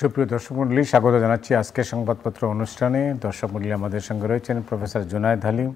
সুপ্রিয় দর্শক মন্ডলী স্বাগত জানাচ্ছি আজকের সংবাদপত্র অনুষ্ঠানে। দর্শক মন্ডলী আমাদের সঙ্গে রয়েছেন প্রফেসর জুনায়দ হালিম।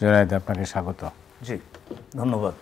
জুনায়দ আপনাকে স্বাগত। জি ধন্যবাদ।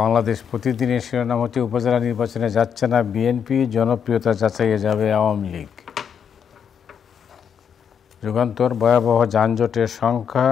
বাংলাদেশ প্রতিদিনের শিরোনাম হচ্ছে উপজেলা নির্বাচনে যাচ্ছে না বিএনপি জনপ্রিয়তা যাচাইয়ে যাবে আওয়ামী লীগ। যুগান্তর ভয়াবহ যানজটের সংখ্যা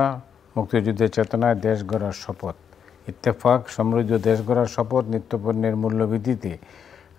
মুক্তিযুদ্ধের চেতনায় দেশ গড়ার শপথ। ইত্তেফাক সমৃদ্ধ দেশ গড়ার শপথ নিত্যপণ্যের মূল্যবৃদ্ধিতে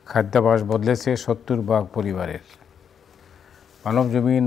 খাদ্যাভাস বদলেছে সত্তর ভাগ পরিবারের। মানব জমিন,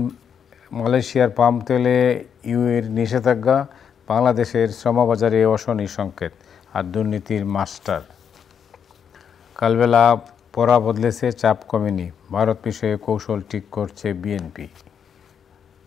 মালয়েশিয়ার পাম তেলে ইউএর নিষেধাজ্ঞা, বাংলাদেশের শ্রমবাজারে অশনি সংকেত আর দুর্নীতির মাস্টার। কালবেলা পড়া বদলেছে, চাপ কমেনি। ভারত বিষয়ে কৌশল ঠিক করছে বিএনপি।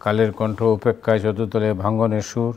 কালের কণ্ঠ উপেক্ষায় চতুর্থলে ভাঙ্গনের সুর।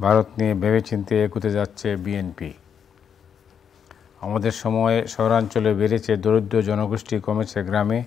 ভারত নিয়ে ভেবেচিন্তে এগুতে যাচ্ছে বিএনপি। আমাদের সময়ে শহরাঞ্চলে বেড়েছে দরিদ্র জনগোষ্ঠী কমেছে গ্রামে,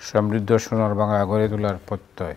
সমৃদ্ধ সোনার বাংলা গড়ে তোলার প্রত্যয়।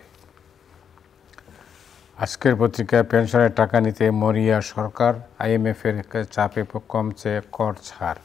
আজকের পত্রিকায় পেনশনের টাকা নিতে মরিয়া সরকার আইএমএফের চাপে কমছে কর ছাড়।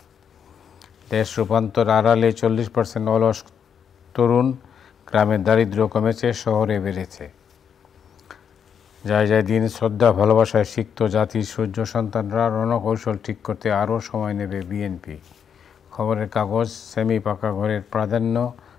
দেশ রূপান্তর আড়ালে চল্লিশ পার্সেন্ট অলস তরুণ গ্রামের দারিদ্র্য কমেছে, শহরে বেড়েছে। যায় যায় দিন শ্রদ্ধা, ভালোবাসায় সিক্ত জাতির সূর্য সন্তানরা রণকৌশল ঠিক করতে আরও সময় নেবে বিএনপি খবরের কাগজ, সেমি পাকা ঘরের প্রাধান্য,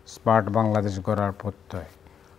স্মার্ট বাংলাদেশ গড়ার প্রত্যয়।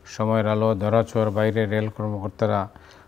সময়ের আলো, ধরাছোঁয়ার বাইরে রেল কর্মকর্তারা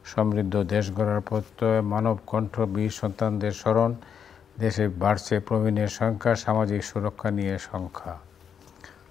সমৃদ্ধ দেশ গড়ার প্রত্যয়। মানব কণ্ঠ, বীর সন্তানদের স্মরণ, দেশে বাড়ছে প্রবীণের সংখ্যা, সামাজিক সুরক্ষা নিয়ে সংখ্যা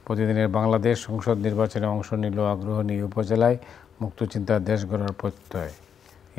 প্রতিদিনের বাংলাদেশ সংসদ নির্বাচনে অংশ নিল আগ্রহণী উপজেলায় মুক্তচিন্তার দেশ গড়ার প্রত্যয়।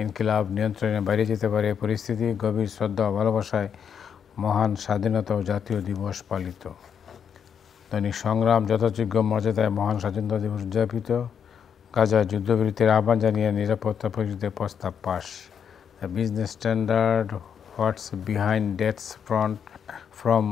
ইনকিলাব নিয়ন্ত্রণের বাইরে যেতে পারে পরিস্থিতি, গভীর শ্রদ্ধা ভালোবাসায় মহান স্বাধীনতা ও জাতীয় দিবস পালিত। দৈনিক সংগ্রাম যথাযোগ্য মর্যাদায় মহান স্বাধীনতা দিবস উদযাপিত। গাজায় যুদ্ধবিরতির আহ্বান জানিয়ে নিরাপত্তা পরিষদের প্রস্তাব পাশ। The business standard what's behind deaths front from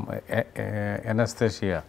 anaesthesia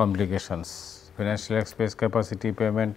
complications. Financial express capacity payment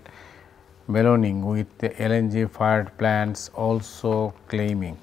ballooning with LNG fired plants also claiming.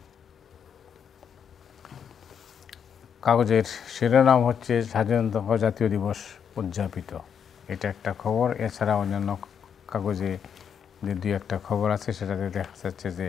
কাগজের শিরোনাম হচ্ছে স্বাধীনতা জাতীয় দিবস উদযাপিত। এটা একটা খবর। এছাড়া অন্যান্য কাগজে যে দুই একটা খবর আছে, সেটাতে দেখা যাচ্ছে যে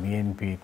বিএনপির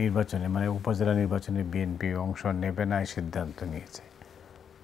নির্বাচনে মানে উপজেলা নির্বাচনে বিএনপি অংশ নেবে না, এই সিদ্ধান্ত নিয়েছে।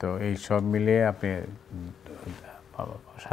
তো এই সব মিলিয়ে আপনি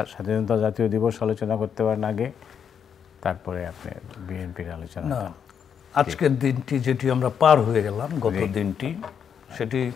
স্বাধীনতা জাতীয় দিবস আলোচনা করতে পারেন আগে তারপরে আপনি বিএনপির আলোচনা না আজকের দিনটি যেটি আমরা পার হয়ে গেলাম গত দিনটি সেটি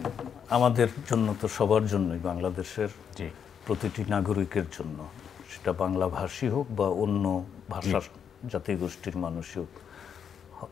আমাদের জন্য তো সবার জন্যই বাংলাদেশের জি। প্রতিটি নাগরিকের জন্য। সেটা বাংলা ভাষী হোক বা অন্য ভাষার জাতিগোষ্ঠীর মানুষই হোক।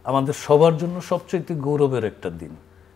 আমাদের সবার জন্য সবচেয়ে গৌরবের একটা দিন।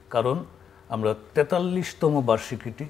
কারণ আমরা তেতাল্লিশতম বার্ষিকীটি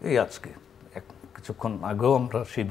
এই আজকে কিছুক্ষণ আগেও আমরা সেই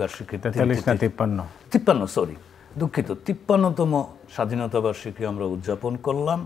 না তিপ্পান্ন? তিপ্পান্ন সরি দুঃখিত তিপ্পান্নতম স্বাধীনতা বার্ষিকী আমরা উদযাপন করলাম।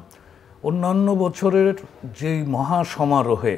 অন্যান্য বছরের যেই মহা সমারোহে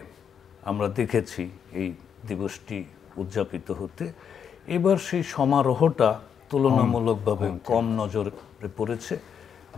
আমরা দেখেছি এই দিবসটি উদযাপিত হতে এবার সেই সমারোহটা তুলনামূলকভাবে কম নজরে পড়েছে।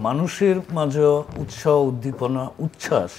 মানুষের মাঝে উৎসাহ উদ্দীপনা উচ্ছ্বাস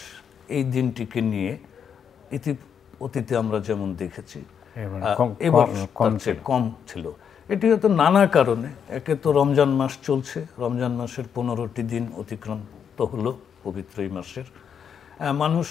এই দিনটিকে নিয়ে ইতি অতীতে আমরা যেমন দেখেছি এবার কম- ছিল। এটি হয়তো নানা কারণে একে তো রমজান মাস চলছে রমজান মাসের পনেরোটি দিন অতিক্রান্ত হলো পবিত্র এই মাসের। মানুষ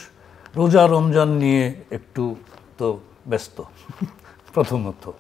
রোজা রমজান নিয়ে একটু তো ব্যস্ত প্রথমত।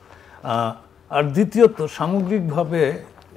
আর দ্বিতীয়ত সামগ্রিকভাবে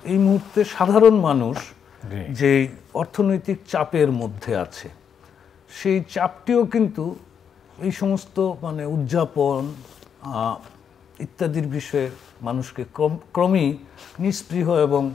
এই মুহূর্তে সাধারণ মানুষ। যে অর্থনৈতিক চাপের মধ্যে আছে সেই চাপটিও কিন্তু এই সমস্ত মানে উদযাপন ইত্যাদির বিষয়ে মানুষকে ক্রম, ক্রমেই নিস্পৃহ এবং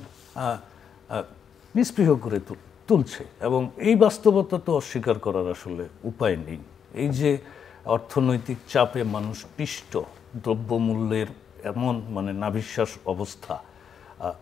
নিস্পৃহ করে তুলছে এবং এই বাস্তবতা তো অস্বীকার করার আসলে উপায় নেই। এই যে অর্থনৈতিক চাপে মানুষ পিষ্ট, দ্রব্যমূল্যের এমন মানে নাভিশ্বাস অবস্থা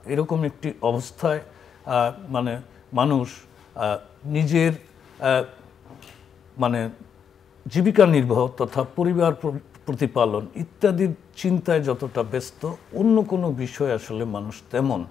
এরকম একটি অবস্থায় মানে মানুষ নিজের মানে জীবিকা নির্বাহ তথা পরিবার প্র- প্রতিপালন ইত্যাদির চিন্তায় যতটা ব্যস্ত অন্য কোনো বিষয় আসলে মানুষ তেমন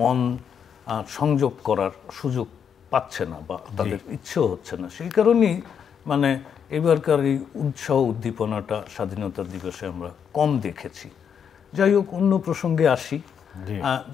মন সংযোগ করার সুযোগ পাচ্ছে না বা তাদের ইচ্ছেও হচ্ছে না। সেই কারণেই মানে এবারকার এই উৎসাহ উদ্দীপনাটা স্বাধীনতা দিবসে আমরা কম দেখেছি। যাই হোক অন্য প্রসঙ্গে আসি।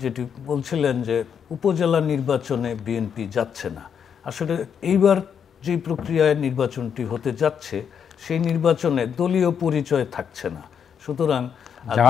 যেটি বলছিলেন যে উপজেলা নির্বাচনে বিএনপি যাচ্ছে না। আসলে এইবার যে প্রক্রিয়ায় নির্বাচনটি হতে যাচ্ছে সেই নির্বাচনে দলীয় পরিচয় থাকছে না। সুতরাং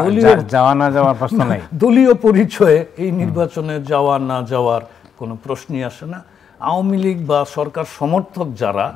দলীয় যাওয়া না যাওয়ার প্রশ্ন নাই। দলীয় পরিচয়ে এই নির্বাচনে যাওয়া না যাওয়ার কোনো প্রশ্নই আসে না। আওয়ামী লীগ বা সরকার সমর্থক যারা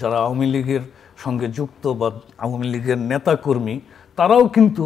যারা আওয়ামী লীগের সঙ্গে যুক্ত বা আওয়ামী লীগের নেতাকর্মী তারাও কিন্তু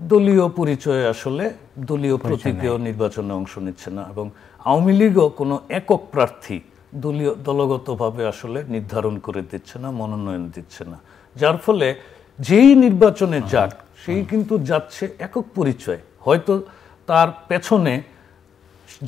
দলীয় পরিচয়ে আসলে দলীয় প্রতীকেও নির্বাচনে অংশ নিচ্ছে না এবং আওয়ামী লীগও কোনো একক প্রার্থী দলীয় দলগতভাবে আসলে নির্ধারণ করে দিচ্ছে না মনোনয়ন দিচ্ছে না। যার ফলে যেই নির্বাচনে যাক সেই কিন্তু যাচ্ছে একক পরিচয়। হয়তো তার পেছনে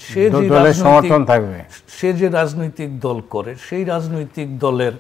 সে যে রাজনৈতিক- সমর্থন থাকবে। সে যে রাজনৈতিক দল করে সেই রাজনৈতিক দলের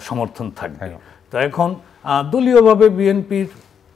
সমর্থন থাকবে। তো এখন দলীয়ভাবে বিএনপির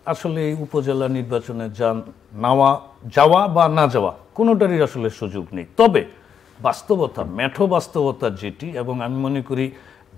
আসলে এই উপজেলা নির্বাচনে যান নাওয়া যাওয়া বা না যাওয়া কোনোটারই আসলে সুযোগ নেই। তবে বাস্তবতা ম্যাঠো বাস্তবতা যেটি এবং আমি মনে করি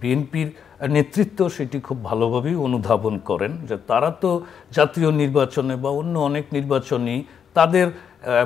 বিএনপির নেতৃত্ব সেটি খুব ভালোভাবেই অনুধাবন করেন যে তারা তো জাতীয় নির্বাচনে বা অন্য অনেক নির্বাচনই তাদের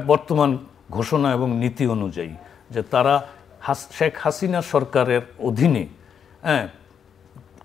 বর্তমান ঘোষণা এবং নীতি অনুযায়ী যে তারা হাস- শেখ হাসিনা সরকারের অধীনে হ্যাঁ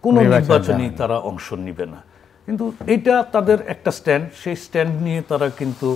কোনো নির্বাচনে নির্বাচনেই তারা অংশ নেবে না। কিন্তু এটা তাদের একটা স্ট্যান্ড সেই স্ট্যান্ড নিয়ে তারা কিন্তু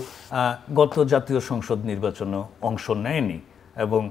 গত জাতীয় সংসদ নির্বাচনে অংশ নেয়নি এবং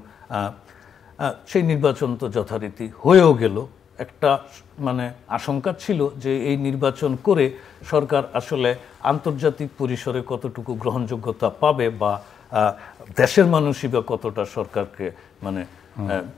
সেই নির্বাচন তো যথারীতি হয়েও গেল। একটা মানে আশঙ্কা ছিল যে এই নির্বাচন করে সরকার আসলে আন্তর্জাতিক পরিসরে কতটুকু গ্রহণযোগ্যতা পাবে বা দেশের মানুষই বা কতটা সরকারকে মানে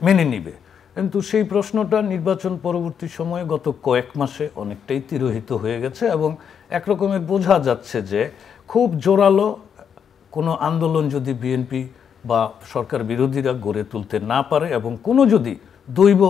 মেনে নিবে। কিন্তু সেই প্রশ্নটা নির্বাচন পরবর্তী সময়ে গত কয়েক মাসে অনেকটাই তিরোহিত হয়ে গেছে এবং একরকমের বোঝা যাচ্ছে যে খুব জোরালো কোনো আন্দোলন যদি বিএনপি বা সরকার বিরোধীরা গড়ে তুলতে না পারে এবং কোনো যদি দৈব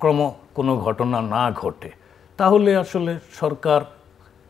ক্রম কোনো ঘটনা না ঘটে, তাহলে আসলে সরকার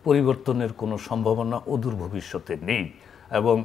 পরিবর্তনের কোনো সম্ভাবনা অদূর ভবিষ্যতে নেই। এবং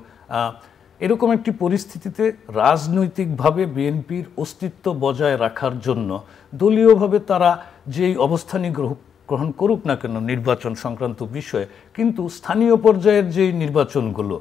এরকম একটি পরিস্থিতিতে রাজনৈতিকভাবে বিএনপির অস্তিত্ব বজায় রাখার জন্য দলীয়ভাবে তারা যেই অবস্থানই গ্রহ, গ্রহণ করুক না কেন নির্বাচন সংক্রান্ত বিষয়ে, কিন্তু স্থানীয় পর্যায়ের যেই নির্বাচনগুলো,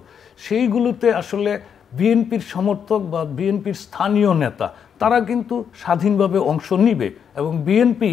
সেইগুলোতে আসলে বিএনপির সমর্থক বা বিএনপির স্থানীয় নেতা, তারা কিন্তু স্বাধীনভাবে অংশ নিবে এবং বিএনপি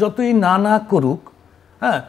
যতই না না করুক হ্যাঁ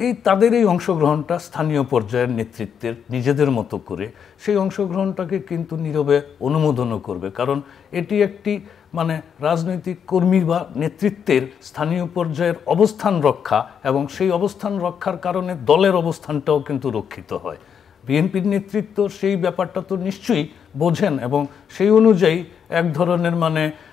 এই তাদের এই অংশগ্রহণটা স্থানীয় পর্যায়ের নেতৃত্বের নিজেদের মতো করে সেই অংশগ্রহণটাকে কিন্তু নীরবে অনুমোদনও করবে। কারণ এটি একটি মানে রাজনৈতিক কর্মী বা নেতৃত্বের স্থানীয় পর্যায়ের অবস্থান রক্ষা এবং সেই অবস্থান রক্ষার কারণে দলের অবস্থানটাও কিন্তু রক্ষিত হয়। বিএনপির নেতৃত্ব সেই ব্যাপারটা তো নিশ্চয়ই বোঝেন এবং সেই অনুযায়ী এক ধরনের মানে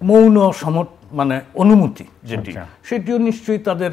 মৌন সমর মানে অনুমতি যেটি আচ্ছা। সেটিও নিশ্চয়ই তাদের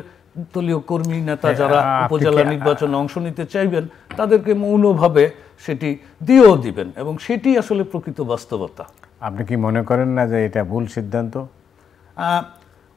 দলীয় কর্মী নেতা হ্যাঁ, যারা উপজেলা নির্বাচনে অংশ নিতে চাইবেন তাদেরকে মৌনভাবে সেটি দিয়েও দিবেন এবং সেটি আসলে প্রকৃত বাস্তবতা আপনি কি মনে করেন না যে এটা ভুল সিদ্ধান্ত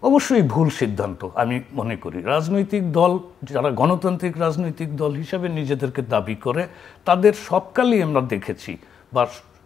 অবশ্যই ভুল সিদ্ধান্ত আমি মনে করি। রাজনৈতিক দল যারা গণতান্ত্রিক রাজনৈতিক দল হিসাবে নিজেদেরকে দাবি করে তাদের সবকালই আমরা দেখেছি বা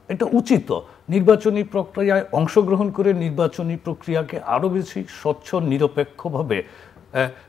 এটা উচিত। নির্বাচনী প্রক্রিয়ায় অংশগ্রহণ করে নির্বাচনী প্রক্রিয়াকে আরও বেশি স্বচ্ছ নিরপেক্ষভাবে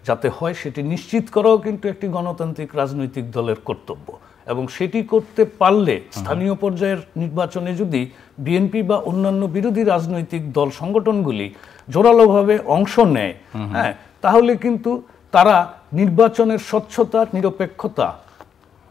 যাতে হয় সেটি নিশ্চিত করাও কিন্তু একটি গণতান্ত্রিক রাজনৈতিক দলের কর্তব্য। এবং সেটি করতে পারলে স্থানীয় পর্যায়ের নির্বাচনে যদি বিএনপি বা অন্যান্য বিরোধী রাজনৈতিক দল সংগঠনগুলি জোরালোভাবে অংশ নেয়। হ্যাঁ তাহলে কিন্তু তারা নির্বাচনের স্বচ্ছতা নিরপেক্ষতা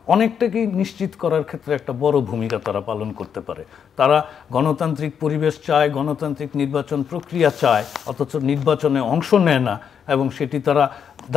অনেকটাকেই নিশ্চিত করার ক্ষেত্রে একটা বড় ভূমিকা তারা পালন করতে পারে। তারা গণতান্ত্রিক পরিবেশ চায় গণতান্ত্রিক নির্বাচন প্রক্রিয়া চায় অথচ নির্বাচনে অংশ নেয় না এবং সেটি তারা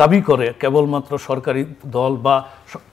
দাবি করে কেবলমাত্র সরকারি দল বা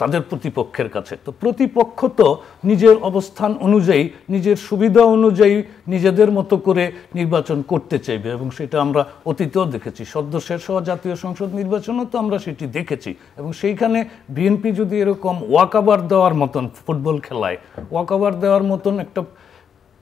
তাদের প্রতিপক্ষের কাছে। তো প্রতিপক্ষ তো নিজের অবস্থান অনুযায়ী, নিজের সুবিধা অনুযায়ী নিজেদের মতো করে নির্বাচন করতে চাইবে এবং সেটা আমরা অতীতেও দেখেছি। সদ্য শেষ হওয়া জাতীয় সংসদ নির্বাচনও তো আমরা সেটি দেখেছি এবং সেইখানে বিএনপি যদি এরকম ওয়াকাবার দেওয়ার মতন ফুটবল খেলায়, ওয়াকাবার দেওয়ার মতন একটা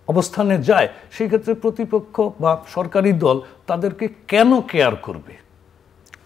অবস্থানে যায় সেই ক্ষেত্রে প্রতিপক্ষ বা সরকারি দল তাদেরকে কেন কেয়ার করবে?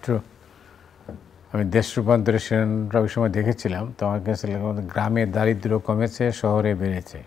ট্রু আমি দেশ রূপান্তরের সিনেমাটা ওই সময় দেখেছিলাম তো আমার কাছে গ্রামে দারিদ্র কমেছে শহরে বেড়েছে।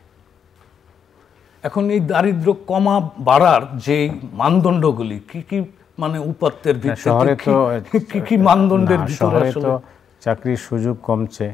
এখন এই দারিদ্র কমা বাড়ার যে মানদণ্ডগুলি কি কি মানে উপাত্তের না, শহরে তো কি- কি মানদণ্ডের ভিতরে তো চাকরির সুযোগ কমছে।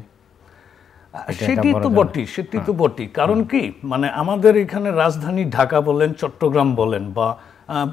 সেটি তো বটি সেটি তো বটি কারণ কি? মানে আমাদের এখানে রাজধানী ঢাকা বলেন চট্টগ্রাম বলেন বা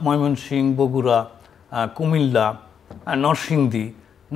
ময়মনসিংহ বগুড়া কুমিল্লা নরসিংদী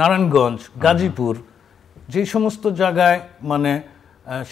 নারায়ণগঞ্জ, গাজীপুর, যে সমস্ত জায়গায় মানে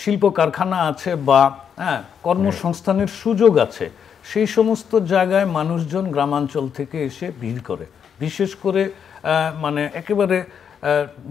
শিল্প কারখানা আছে বা হ্যাঁ কর্মসংস্থানের সুযোগ আছে, সেই সমস্ত জায়গায় মানুষজন গ্রামাঞ্চল থেকে এসে ভিড় করে। বিশেষ করে মানে একেবারে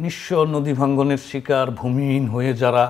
নিঃস্ব নদী ভাঙ্গনের শিকার, ভূমিহীন হয়ে যারা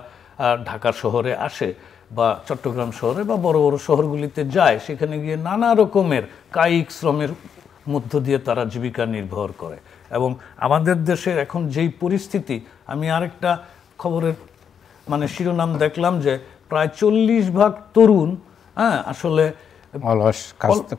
ঢাকা শহরে আসে বা চট্টগ্রাম শহরে বা বড় বড় শহরগুলিতে যায়, সেখানে গিয়ে নানা রকমের কায়িক শ্রমের মধ্য দিয়ে তারা জীবিকা নির্ভর করে। এবং আমাদের দেশের এখন যেই পরিস্থিতি আমি আরেকটা খবরের মানে শিরোনাম দেখলাম যে প্রায় চল্লিশ ভাগ তরুণ হ্যাঁ আসলে অলস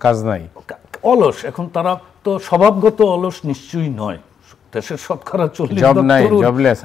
কাজ নাই অলস এখন তারা তো স্বভাবগত অলস নিশ্চয়ই নয় দেশের শতকরা চল্লিশ।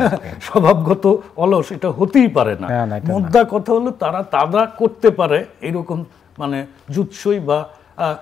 স্বভাবগত অলস এটা হতেই পারে না। মোদ্দা কথা হলো তারা তারা করতে পারে এরকম মানে জুৎসই বা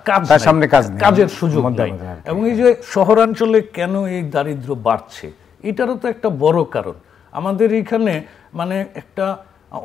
কাজ সামনে কাজ কাজের সুযোগ নাই। এবং এই যে শহরাঞ্চলে কেন এই দারিদ্র বাড়ছে এটারও তো একটা বড় কারণ। আমাদের এখানে মানে একটা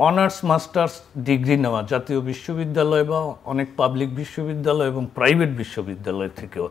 অনার্স মাস্টার্স ডিগ্রি নেওয়া জাতীয় বিশ্ববিদ্যালয় বা অনেক পাবলিক বিশ্ববিদ্যালয় এবং প্রাইভেট বিশ্ববিদ্যালয় থেকেও।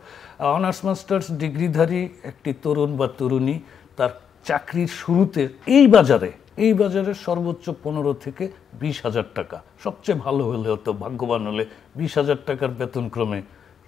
অনার্স মাস্টার্স ডিগ্রিধারী একটি তরুণ বা তরুণী তার চাকরির শুরুতে এই বাজারে এই বাজারে সর্বোচ্চ পনেরো থেকে বিশ হাজার টাকা। সবচেয়ে ভালো হলে হতো ভাগ্যবান হলে বিশ হাজার টাকার বেতনক্রমে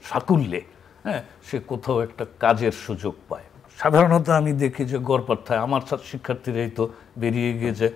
সাকুল্যে হ্যাঁ সে কোথাও একটা কাজের সুযোগ পায়। সাধারণত আমি দেখি যে গড়পাত্থায় আমার শিক্ষার্থীরাই তো বেরিয়ে গিয়ে যে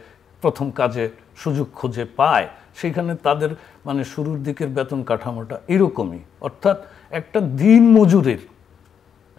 প্রথম কাজে সুযোগ খুঁজে পায় সেখানে তাদের মানে শুরুর দিকের বেতন কাঠামোটা এরকমই। অর্থাৎ একটা দিন মজুরের,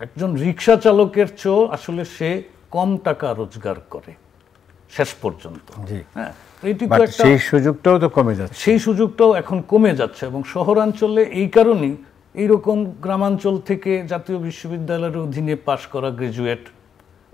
একজন রিক্সা চালকের চেয়েও আসলে সে কম টাকা রোজগার করে। শেষ পর্যন্ত। হ্যাঁ এটি তো একটা সেই সুযোগটাও তো কমে যাচ্ছে। সেই সুযোগটাও এখন কমে যাচ্ছে এবং শহরাঞ্চলে এই কারণেই এইরকম গ্রামাঞ্চল থেকে জাতীয় বিশ্ববিদ্যালয়ের অধীনে পাশ করা graduate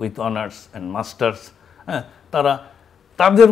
with honours and masters হ্যাঁ তারা তাদের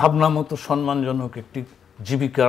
ভাবনা মতো সম্মানজনক একটি জীবিকা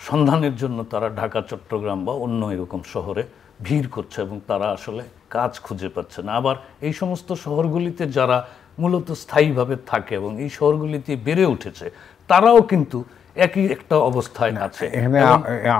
সন্ধানের জন্য তারা ঢাকা চট্টগ্রাম বা অন্য এরকম শহরে ভিড় করছে এবং তারা আসলে কাজ খুঁজে পাচ্ছে না। আবার এই সমস্ত শহরগুলিতে যারা মূলত স্থায়ীভাবে থাকে এবং এই শহরগুলিতে বেড়ে উঠেছে তারাও কিন্তু একই একটা অবস্থায় আছে। এখানে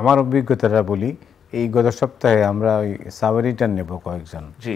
আমার অভিজ্ঞতাটা বলি এই গত সপ্তাহে আমরা ওই সাবারিটার নেব কয়েকজন। জি।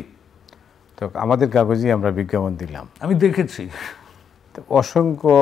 তো আমাদের কাগজে আমরা বিজ্ঞাপন দিলাম। আমি দেখেছি। তো অসংখ্য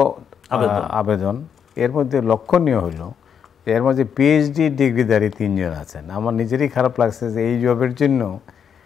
আবেদন। এর মধ্যে লক্ষণীয় হলো এর মধ্যে পিএইচডি ডিগ্রিধারী তিনজন আছেন। আমার নিজেরই খারাপ লাগছে যে এই জবের জন্য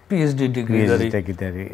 পিএইচডি ডিগ্রি ডিগ্রিধারী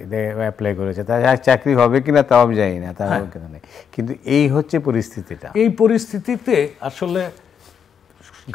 অ্যাপ্লাই করেছে। তার চাকরি হবে কিনা তাও আমি জানি না তার কিন্তু নেই। কিন্তু এই হচ্ছে পরিস্থিতিটা। এই পরিস্থিতিতে আসলে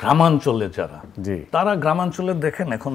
গ্রামাঞ্চলে যারা জি। তারা গ্রামাঞ্চলে দেখেন এখন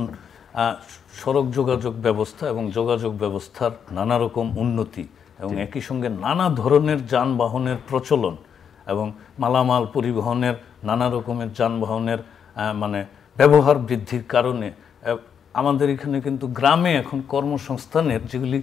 সড়ক যোগাযোগ ব্যবস্থা এবং যোগাযোগ ব্যবস্থার নানা রকম উন্নতি এবং একই সঙ্গে নানা ধরনের যানবাহনের প্রচলন এবং মালামাল পরিবহনের নানা রকমের যানবাহনের মানে ব্যবহার বৃদ্ধির কারণে আমাদের এখানে কিন্তু গ্রামে এখন কর্মসংস্থানের যেগুলি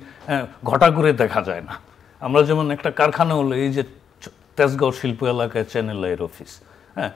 ঘটা করে দেখা যায় না। আমরা যেমন একটা কারখানা হলো এই যে তেজগাঁও শিল্প এলাকায় চ্যানেল এর অফিস হ্যাঁ?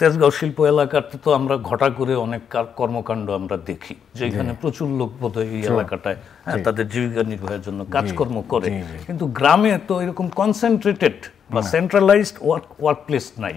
তেজগাঁও শিল্প এলাকাতে তো আমরা ঘটা করে অনেক কর্মকাণ্ড আমরা দেখি যেখানে প্রচুর লোক বোধহয় এই এলাকাটায় হ্যাঁ, তাদের জীবিকা নির্বাহের জন্য কাজকর্ম করে। কিন্তু গ্রামে তো এরকম কনসেন্ট্রেটেড বা সেন্ট্রালাইজড ওয়ার্ক ওয়ার্ক প্লেস নাই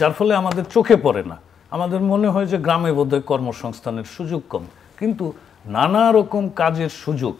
যার ফলে আমাদের চোখে পড়ে না। আমাদের মনে হয় যে গ্রামে বোধহয় কর্মসংস্থানের সুযোগ কম। কিন্তু নানা রকম কাজের সুযোগ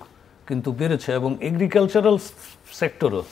কিন্তু বেড়েছে এবং এগ্রিকালচারাল সেক্টরও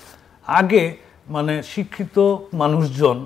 আগে মানে শিক্ষিত মানুষজন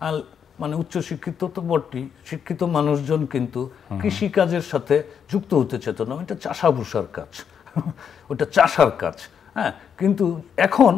আর মানে উচ্চশিক্ষিত তো বটেই শিক্ষিত মানুষজন কিন্তু কৃষিকাজের সাথে যুক্ত হতে চেত না। ওইটা চাষাভূষার কাজ। ওটা চাষার কাজ হ্যাঁ? কিন্তু এখন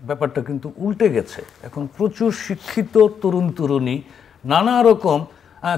ব্যাপারটা কিন্তু উল্টে গেছে। এখন প্রচুর শিক্ষিত তরুণ তরুণী নানা রকম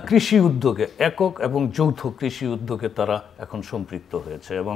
কৃষি উদ্যোগে, একক এবং যৌথ কৃষি উদ্যোগে তারা এখন সম্পৃক্ত হয়েছে এবং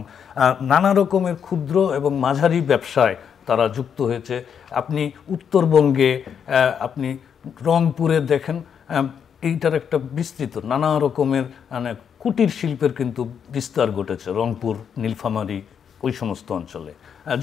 নানা রকমের ক্ষুদ্র এবং মাঝারি ব্যবসায় তারা যুক্ত হয়েছে। আপনি উত্তরবঙ্গে আপনি রংপুরে দেখেন এইটার একটা বিস্তৃত, নানা রকমের মানে কুটির শিল্পের কিন্তু বিস্তার ঘটেছে রংপুর, নীলফামারী, ওই সমস্ত অঞ্চলে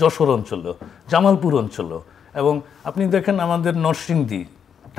যশোর অঞ্চলেও, জামালপুর অঞ্চলেও। এবং আপনি দেখেন আমাদের নরসিংদী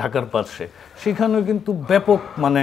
ঢাকার পাশে। সেখানেও কিন্তু ব্যাপক মানে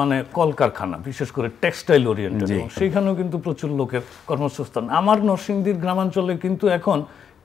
মানে কলকারখানা বিশেষ করে টেক্সটাইল ওরিয়েন্টেড। সেখানেও কিন্তু প্রচুর লোকের কর্মসংস্থান। আমার নরসিংদীর গ্রামাঞ্চলে কিন্তু এখন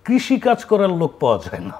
কৃষি কাজ করার লোক পাওয়া যায় না।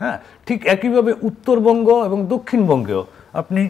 হ্যাঁ ঠিক একইভাবে উত্তরবঙ্গ এবং দক্ষিণবঙ্গেও আপনি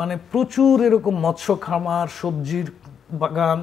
মানে প্রচুর এরকম মৎস্য খামার সবজির বাগান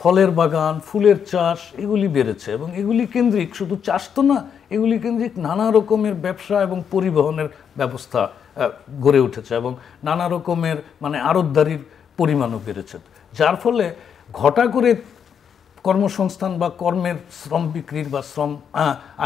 ফলের বাগান ফুলের চাষ এগুলি বেড়েছে। এবং এগুলি কেন্দ্রিক শুধু চাষ তো না এগুলি কেন্দ্রিক নানা রকমের ব্যবসা এবং পরিবহনের ব্যবস্থা গড়ে উঠেছে এবং নানা রকমের মানে আড়তদারির পরিমাণও বেড়েছে। যার ফলে ঘটা করে কর্মসংস্থান বা কর্মের শ্রম বিক্রির বা শ্রম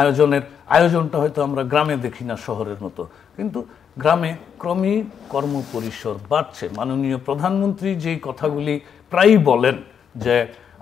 আয়োজনের আয়োজনটা হয়তো আমরা গ্রামে দেখি না শহরের মতো। কিন্তু গ্রামে ক্রমেই কর্মপরিসর বাড়ছে। মাননীয় প্রধানমন্ত্রী যেই কথাগুলি প্রায়ই বলেন যে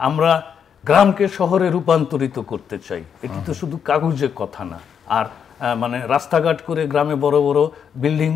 আমরা গ্রামকে শহরে রূপান্তরিত করতে চাই এটি তো শুধু কাগজে কথা না আর মানে রাস্তাঘাট করে গ্রামে বড় বড় বিল্ডিং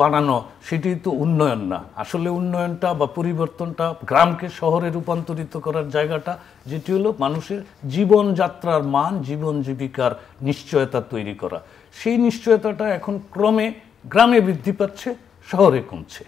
বানানো, সেটি তো উন্নয়ন না। আসলে উন্নয়নটা বা পরিবর্তনটা গ্রামকে শহরে রূপান্তরিত করার জায়গাটা, যেটি হলো মানুষের জীবনযাত্রার মান, জীবন জীবিকার নিশ্চয়তা তৈরি করা। সেই নিশ্চয়তাটা এখন ক্রমে গ্রামে বৃদ্ধি পাচ্ছে, শহরে কমছে।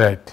রাইট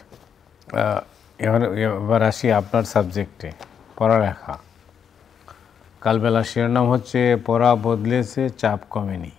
এবার আসি আপনার সাবজেক্টে পড়ালেখা। কালবেলা শিরোনাম হচ্ছে পড়া বদলেছে চাপ কমেনি।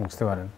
বুঝতে পারেন?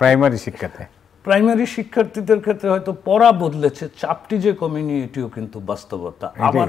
প্রাইমারি শিক্ষাতে। প্রাইমারি শিক্ষার্থীদের ক্ষেত্রে হয়তো পড়া বদলেছে চাপটি যে কমেনি এটিও কিন্তু বাস্তবতা। আবার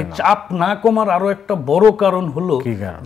এই চাপ না কমার আরও একটা বড় কারণ হলো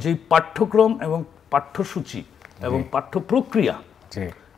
যে পাঠ্যক্রম এবং পাঠ্যসূচি এবং পাঠ্য প্রক্রিয়া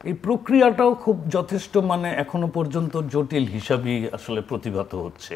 এই প্রক্রিয়াটাও খুব যথেষ্ট মানে এখনও পর্যন্ত জটিল হিসাবেই আসলে প্রতিভাত হচ্ছে।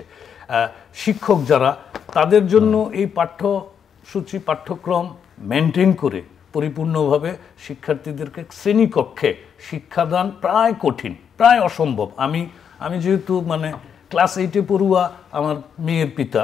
শিক্ষক যারা তাদের জন্য এই পাঠ্যসূচি পাঠ্যক্রম মেনটেন করে পরিপূর্ণভাবে শিক্ষার্থীদেরকে শ্রেণীকক্ষে শিক্ষাদান প্রায় কঠিন প্রায় অসম্ভব। আমি আমি যেহেতু মানে ক্লাস এইটে পড়ুয়া আমার মেয়ের পিতা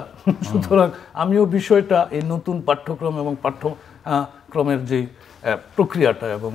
সুতরাং আমিও বিষয়টা এই নতুন পাঠ্যক্রম এবং পাঠ্যক্রমের যে প্রক্রিয়াটা এবং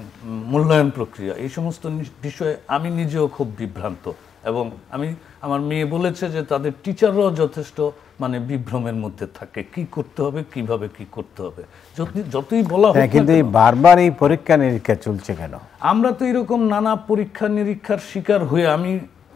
মূল্যায়ন প্রক্রিয়া এই সমস্ত বিষয়ে আমি নিজেও খুব বিভ্রান্ত। এবং আমি আমার মেয়ে বলেছে যে তাদের টিচাররাও যথেষ্ট মানে বিভ্রমের মধ্যে থাকে। কি করতে হবে কীভাবে কি করতে হবে? যতই যতই বলা হোক হ্যাঁ কিন্তু এই বারবার এই পরীক্ষা নিরীক্ষা চলছে কেন? আমরা তো এরকম নানা পরীক্ষা নিরীক্ষার শিকার হয়ে আমি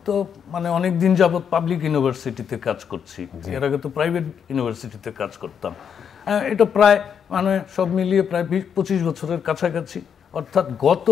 তো মানে অনেক দিন যাবৎ পাবলিক ইউনিভার্সিটিতে কাজ করছি। এর আগে তো প্রাইভেট ইউনিভার্সিটিতে কাজ করতাম। আহ, এটা প্রায় মানে সব মিলিয়ে প্রায় বিশ পঁচিশ বছরের কাছাকাছি। অর্থাৎ গত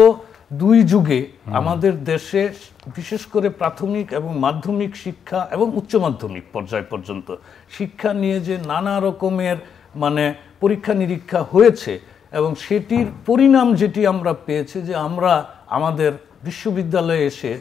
দুই যুগে আমাদের দেশে বিশেষ করে প্রাথমিক এবং মাধ্যমিক শিক্ষা এবং উচ্চ মাধ্যমিক পর্যায় পর্যন্ত শিক্ষা নিয়ে যে নানা রকমের মানে পরীক্ষা নিরীক্ষা হয়েছে এবং সেটির পরিণাম যেটি আমরা পেয়েছি যে আমরা আমাদের বিশ্ববিদ্যালয়ে এসে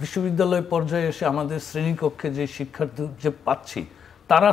বিশ্ববিদ্যালয় পর্যায়ে এসে আমাদের শ্রেণীকক্ষে যে শিক্ষার্থী যে পাচ্ছি তারা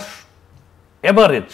এভারেজ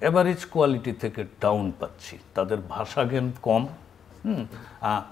এভারেজ কোয়ালিটি থেকে ডাউন পাচ্ছি। তাদের ভাষা জ্ঞান কম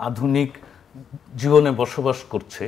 আধুনিক জীবনে বসবাস করছে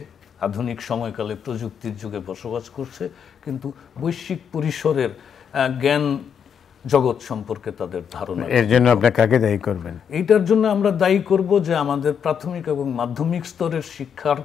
আধুনিক সময়কালে প্রযুক্তির যুগে বসবাস করছে কিন্তু বৈশ্বিক পরিসরের জ্ঞান জগৎ সম্পর্কে তাদের ধারণা এর জন্য আপনি কাকে দায়ী করবেন। এইটার জন্য আমরা দায়ী করব যে আমাদের প্রাথমিক এবং মাধ্যমিক স্তরের শিক্ষার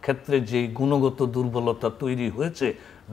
ক্ষেত্রে যে গুণগত দুর্বলতা তৈরি হয়েছে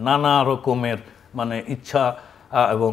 নানা রকমের মানে ইচ্ছা এবং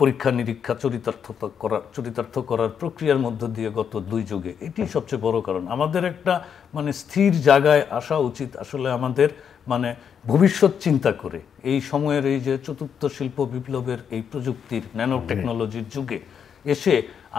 পরীক্ষা, নিরীক্ষা, চরিতার্থ করার চরিতার্থ করার প্রক্রিয়ার মধ্য দিয়ে গত দুই যুগে। এটি সবচেয়ে বড় কারণ। আমাদের একটা মানে স্থির জায়গায় আসা উচিত আসলে আমাদের মানে ভবিষ্যৎ চিন্তা করে। এই সময়ের এই যে চতুর্থ শিল্প বিপ্লবের এই প্রযুক্তির ন্যানো টেকনোলজির যুগে এসে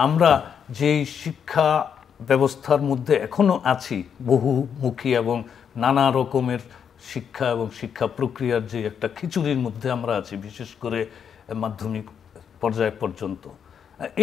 আমরা যেই শিক্ষা ব্যবস্থার মধ্যে এখনও আছি, বহুমুখী এবং নানা রকমের শিক্ষা এবং শিক্ষা প্রক্রিয়ার যে একটা খিচুড়ির মধ্যে আমরা আছি, বিশেষ করে মাধ্যমিক পর্যায় পর্যন্ত।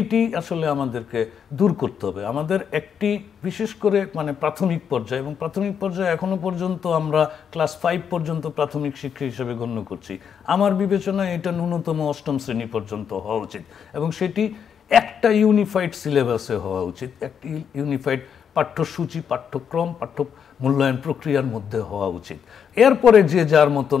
এটি আসলে আমাদেরকে দূর করতে হবে। আমাদের একটি বিশেষ করে মানে প্রাথমিক পর্যায়ে এবং প্রাথমিক পর্যায়ে এখনও পর্যন্ত আমরা ক্লাস ফাইভ পর্যন্ত প্রাথমিক শিক্ষা হিসেবে গণ্য করছি। আমার বিবেচনায় এটা ন্যূনতম অষ্টম শ্রেণি পর্যন্ত হওয়া উচিত এবং সেটি একটা ইউনিফাইড সিলেবাসে হওয়া উচিত। একটি ইউনিফাইড পাঠ্যসূচি, পাঠ্যক্রম, পাঠ্য মূল্যায়ন প্রক্রিয়ার মধ্যে হওয়া উচিত। এরপরে যে যার মতন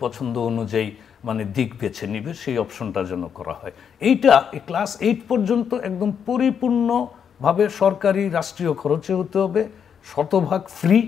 পছন্দ অনুযায়ী মানে দিক বেছে নিবে, সেই অপশনটা যেন করা হয়। এইটা এই ক্লাস এইট পর্যন্ত একদম পরিপূর্ণভাবে সরকারি রাষ্ট্রীয় খরচে হতে হবে, শতভাগ ফ্রি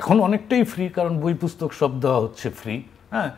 এখন অনেকটাই ফ্রি কারণ বই পুস্তক সব দেওয়া হচ্ছে ফ্রি হ্যাঁ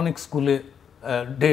অনেক স্কুলে ডে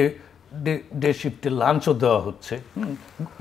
ডে ডে শিফটে লাঞ্চও দেওয়া হচ্ছে।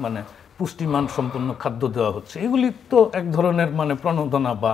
মানে পুষ্টিমান সম্পন্ন খাদ্য দেওয়া হচ্ছে। এগুলি তো এক ধরনের মানে প্রণোদনা বা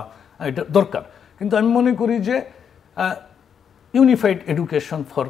এটা দরকার। কিন্তু আমি মনে করি যে unified education for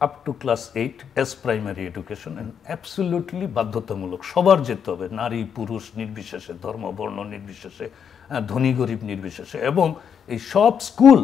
up to class eight as primary education and absolutely বাধ্যতামূলক। সবার যেতে হবে। নারী, পুরুষ নির্বিশেষে, ধর্ম, বর্ণ নির্বিশেষে ধনী, গরিব নির্বিশেষে এবং এই সব স্কুল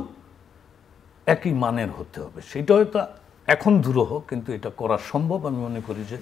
একই মানের হতে হবে। সেটা হয়তো এখন দুরূহ কিন্তু এটা করা সম্ভব আমি মনে করি যে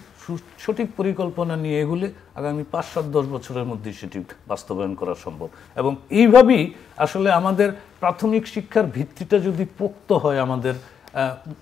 সঠিক পরিকল্পনা নিয়ে এগুলি আগামী পাঁচ সাত দশ বছরের মধ্যে সেটি বাস্তবায়ন করা সম্ভব। এবং এইভাবেই আসলে আমাদের প্রাথমিক শিক্ষার ভিত্তিটা যদি পোক্ত হয় আমাদের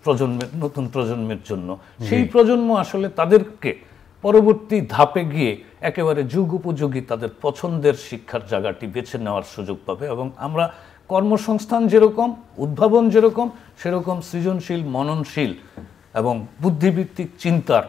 প্রজন্মের নতুন প্রজন্মের জন্য সেই প্রজন্ম আসলে তাদেরকে পরবর্তী ধাপে গিয়ে একেবারে যুগ উপযোগী তাদের পছন্দের শিক্ষার জায়গাটি বেছে নেওয়ার সুযোগ পাবে এবং আমরা কর্মসংস্থান যেরকম, উদ্ভাবন যেরকম, সেরকম সৃজনশীল, মননশীল এবং বুদ্ধিভিত্তিক চিন্তার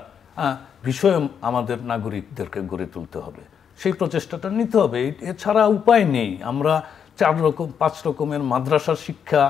বিষয়ে আমাদের নাগরিকদেরকে গড়ে তুলতে হবে। সেই প্রচেষ্টাটা নিতে হবে। এছাড়া উপায় নেই। আমরা চার রকম, পাঁচ রকমের মাদ্রাসা শিক্ষা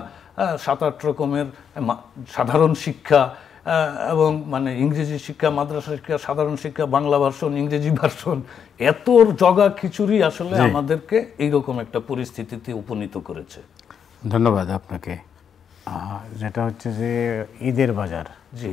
সাত আট রকমের সাধারণ শিক্ষা এবং মানে ইংরেজি শিক্ষা মাদ্রাসা শিক্ষা সাধারণ শিক্ষা বাংলা ভার্সন ইংরেজি ভার্সন এত জগা খিচুড়ি আসলে আমাদেরকে এইরকম একটা পরিস্থিতিতে উপনীত করেছে। ধন্যবাদ আপনাকে। যেটা হচ্ছে যে ঈদের বাজার। জি।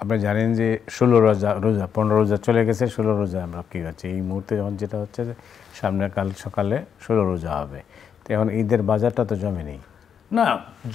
আপনি জানেন যে ষোলো রোজা রোজা পনেরো রোজা চলে গেছে ষোলো রোজা আমরা কী হচ্ছে এই মুহূর্তে যখন যেটা হচ্ছে যে সামনে কাল সকালে ষোলো রোজা হবে। তো এখন ঈদের বাজারটা তো জমে নেই। না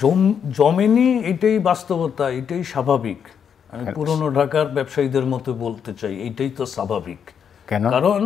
জম জমেনি এটাই বাস্তবতা এটাই স্বাভাবিক। আমি পুরনো ঢাকার ব্যবসায়ীদের মতো বলতে চাই এইটাই তো স্বাভাবিক। কেন? কারণ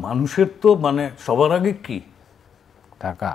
মানুষের তো মানে সবার আগে কি? টাকা।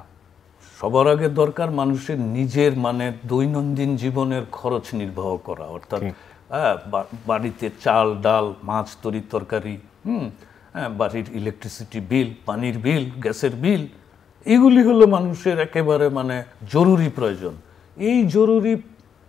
সবার আগে দরকার মানুষের নিজের মানে দৈনন্দিন জীবনের খরচ নির্বাহ করা অর্থাৎ হ্যাঁ, বাড়িতে চাল ডাল মাছ তরি তরকারি হুম হ্যাঁ, বাড়ির ইলেকট্রিসিটি বিল পানির বিল গ্যাসের বিল এগুলি হলো মানুষের একেবারে মানে জরুরি প্রয়োজন। এই জরুরি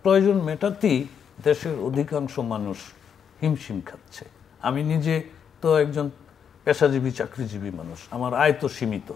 প্রয়োজন মেটাতেই দেশের অধিকাংশ মানুষ হিমশিম খাচ্ছে। আমি নিজে তো একজন পেশাজীবী চাকরিজীবী মানুষ আমার আয় তো সীমিত।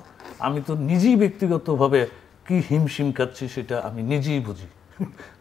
আমি তো নিজেই ব্যক্তিগতভাবে কি হিমশিম খাচ্ছি সেটা আমি নিজেই বুঝি।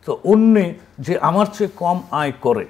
তো অন্যে যে আমার চেয়ে কম আয় করে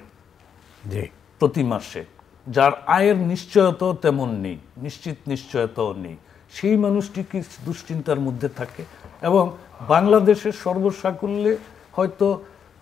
যে প্রতি মাসে যার আয়ের নিশ্চয়তাও তেমন নেই নিশ্চিত নিশ্চয়তাও নেই। সেই মানুষটি কি দুশ্চিন্তার মধ্যে থাকে? এবং বাংলাদেশের সর্বসাকুল্যে হয়তো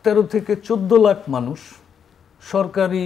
তেরো থেকে চোদ্দ লাখ মানুষ সরকারি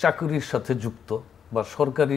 চাকরির সাথে যুক্ত বা সরকারি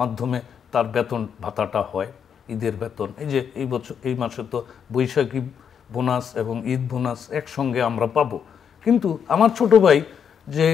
মাধ্যমে তার বেতন ভাতাটা হয়, ঈদের বেতন। এই যে এই বছর, এই মাসে তো বৈশাখী বোনাস এবং ঈদ বোনাস একসঙ্গে আমরা পাবো। কিন্তু আমার ছোট ভাই যে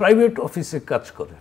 প্রাইভেট অফিসে কাজ করে,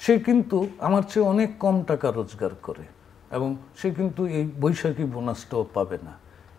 সে কিন্তু আমার চেয়ে অনেক কম টাকা রোজগার করে। এবং সে কিন্তু এই বৈশাখী বোনাসটাও পাবে না।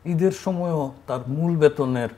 ঈদের সময়ও তার মূল বেতনের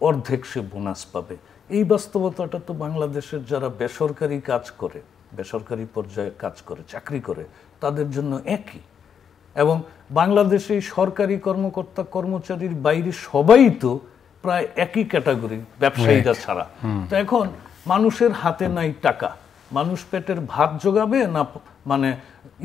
অর্ধেক সে বোনাস পাবে। এই বাস্তবতাটা তো বাংলাদেশের যারা বেসরকারি কাজ করে বেসরকারি পর্যায়ে কাজ করে চাকরি করে তাদের জন্য একই। এবং বাংলাদেশে সরকারি কর্মকর্তা কর্মচারীর বাইরে সবাই তো প্রায় একই ক্যাটাগরি ব্যবসায়ীরা ছাড়া। তো এখন মানুষের হাতে নাই টাকা। মানুষ পেটের ভাত জোগাবে না মানে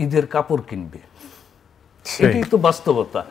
ঈদের কাপড় কিনবে। এটাই তো বাস্তবতা।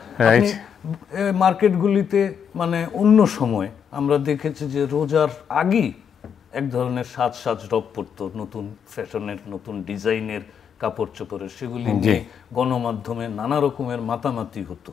মার্কেটগুলিতে মানে অন্য সময় আমরা দেখেছি যে রোজার আগেই এক ধরনের সাজ সাজ রব পড়তো নতুন ফ্যাশনের নতুন ডিজাইনের কাপড় চোপড়ের। সেগুলি নিয়ে গণমাধ্যমে নানা রকমের মাতামাতি হতো।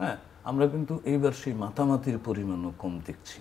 হ্যাঁ আমরা কিন্তু এইবার সেই মাতামাতির পরিমাণও কম দেখছি।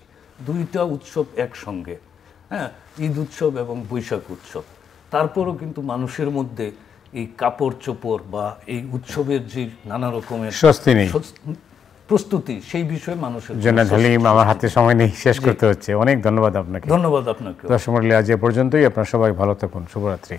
দুইটা উৎসব একসঙ্গে। হ্যাঁ ঈদ উৎসব এবং বৈশাখ উৎসব। তারপরও কিন্তু মানুষের মধ্যে এই কাপড় চোপড় বা এই উৎসবের যে নানা রকমের স্বস্তি নেই। প্রস্তুতি সেই বিষয়ে মানুষের জন্য ঝলিম আমার হাতে সময় নেই শেষ করতে হচ্ছে। অনেক ধন্যবাদ আপনাকে। ধন্যবাদ আপনাকে দর্শক মন্ডলী আজ এ পর্যন্তই। আপনার সবাই ভালো থাকুন। শুভরাত্রি।